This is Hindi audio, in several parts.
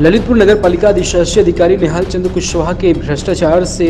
ललितपुर नगर पालिका अधिशासी अधिकारी निहाल चंद्र कुशवाहा के भ्रष्टाचार से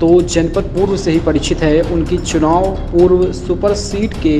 तो जनपद पूर्व से ही परिचित है। उनकी चुनाव पूर्व सुपर सीट के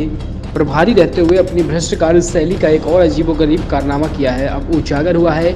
प्रभारी रहते हुए अपनी भ्रष्ट कार्यशैली का एक और अजीबोगरीब कारनामा किया है। अब उजागर हुआ है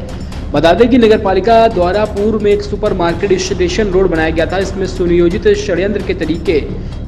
बता दें कि नगर पालिका द्वारा पूर्व में एक सुपर मार्केट स्टेशन रोड बनाया गया था इसमें सुनियोजित षड्यंत्र के तरीके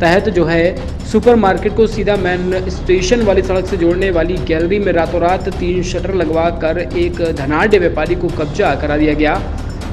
तहत जो है सुपर मार्केट को सीधा मैन स्टेशन वाली सड़क से जोड़ने वाली गैलरी में रातों रात तीन शटर लगवा कर एक धनाढ़ व्यापारी को कब्जा करा दिया गया।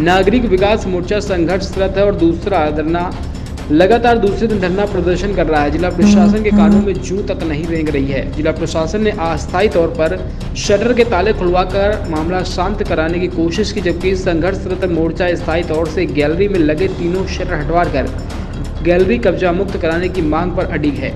नागरिक विकास मोर्चा संघर्षरत है और दूसरा धरना लगातार दूसरे दिन धरना प्रदर्शन कर रहा है। जिला प्रशासन के कानून में जू तक नहीं रेंग रही है। जिला प्रशासन ने अस्थायी तौर पर शटर के ताले खुलवाकर मामला शांत कराने की कोशिश की, जबकि संघर्षरत मोर्चा स्थायी तौर से गैलरी में लगे तीनों शटर हटवा कर गैलरी कब्जा मुक्त कराने की मांग पर अडिग है।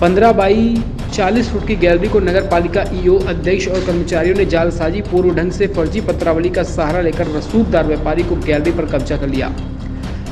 पंद्रह बाई चालीस फुट की गैलरी को नगर पालिका ईओ अध्यक्ष और कर्मचारियों ने जालसाजी पूर्व ढंग से फर्जी पत्रावली का सहारा लेकर रसूखदार व्यापारी को गैलरी पर कब्जा कर लिया।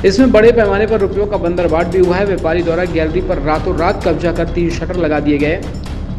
इसमें बड़े पैमाने पर रुपयों का बंदरबाट भी हुआ है। व्यापारी द्वारा गैलरी पर रातों रात कब्जा कर तीन शटर लगा दिए गए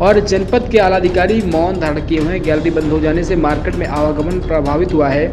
और जनपद के आलाधिकारी मौन धारण किए हुए गैलरी बंद हो जाने से मार्केट में आवागमन प्रभावित हुआ है।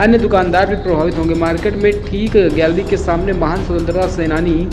अन्य दुकानदार भी प्रभावित होंगे। मार्केट में ठीक गैलरी के सामने महान स्वतंत्रता सेनानी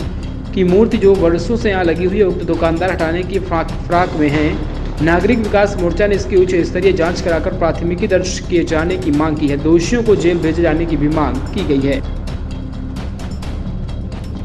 की मूर्ति जो वर्षों से यहाँ लगी हुई है, उक्त दुकानदार हटाने की फ्राक फ्राक में हैं। नागरिक विकास मोर्चा ने इसकी उच्च स्तरीय जाँच कराकर प्राथमिकी दर्ज किए जाने की मांग की है। दोषियों को जेल भेजे जाने की भी मांग की गई है।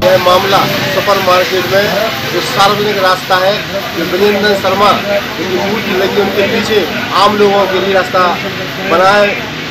यह मामला सुपर मार्केट में जो सार्वजनिक रास्ता है, जो विजेंद्र शर्मा उनकी मूर्ति लगी, उनके पीछे आम लोगों के लिए रास्ता बनाए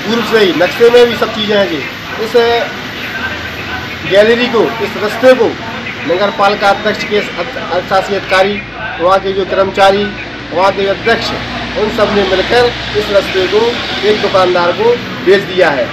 पूर्व से ही नक्शे में भी सब चीज़ें हैं जी। इस गैलरी को, इस रास्ते को नगर पालिका अध्यक्ष के शासी अधिकारी, वहाँ के जो कर्मचारी, वहाँ के अध्यक्ष, उन सबने मिलकर इस रास्ते को, एक दुकानदार को बेच दिया है।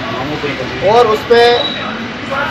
और उस पर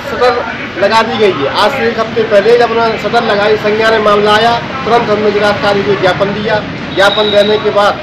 शटर लगा दी गई है। आज से एक हफ़्ते पहले जब उन्होंने शटर लगाई संज्ञा में मामला आया, तुरंत हमने जिलाधिकारी को ज्ञापन दिया। ज्ञापन देने के बाद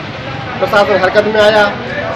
प्रशासन हरकत में आया।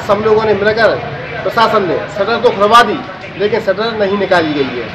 सब लोगों ने मिलकर प्रशासन ने शटर तो खुलवा दी, लेकिन शटर नहीं निकाली गई है।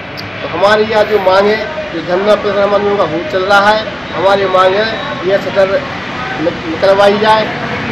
तो हमारी यह जो मांग है जो धरना प्रदर्शन का भूत चल रहा है, हमारी मांग है यह शटर निकलवाई जाए।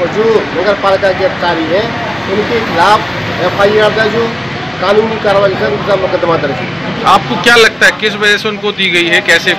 और जो नगर पालिका के अधिकारी हैं, उनके खिलाफ एफ़ आई आर दर्ज हो कानूनी कार्रवाई कर उनका मुकदमा दर्ज आपको क्या लगता है किस वजह से उनको दी गई है कैसे?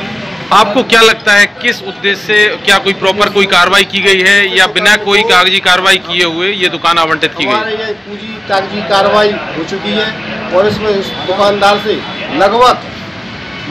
आपको क्या लगता है किस उद्देश्य से क्या कोई प्रॉपर कोई कार्रवाई की गई है या बिना कोई कागज़ी कार्रवाई किए हुए ये दुकान आवंटित की गई? पूरी कागज़ी कार्रवाई हो चुकी है और इसमें इस दुकानदार से लगभग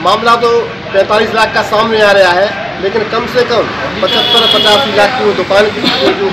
मामला तो 45 लाख का सामने आ रहा है लेकिन कम से कम पचहत्तर पचासी लाख की वो दुकान की जो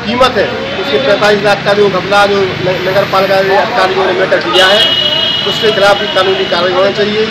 कीमत है। उसके पैंतालीस लाख का जो घपला जो नगर पालिका अधिकारियों ने मैटर किया है, उसके खिलाफ भी कानूनी कार्रवाई होना चाहिए।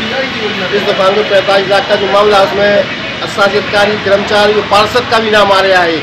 इस दुकान में पैंतालीस लाख का जो मामला उसमें शासी कर्मचारी कर्मचारी पार्षद का भी नाम आ रहा है।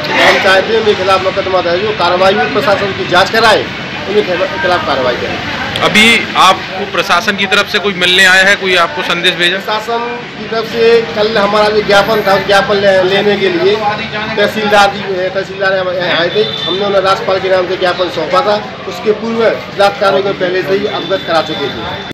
हम चाहते हैं उनके खिलाफ मुकदमा दर्ज हो, कार्रवाई भी प्रशासन की जाँच कराए, उनके खिलाफ कार्रवाई करें। अभी आपको प्रशासन की तरफ़ से कोई मिलने आया है? कोई आपको संदेश भेजा? प्रशासन की तरफ़ से कल हमारा जो ज्ञापन था, ज्ञापन लेने के लिए तहसीलदार जी तहसीलदार आए थे। हमने उन्हें राज्यपाल के नाम से ज्ञापन सौंपा था। उसके पूर्व जिलाधिकारी को पहले से ही अवगत करा चुके थे।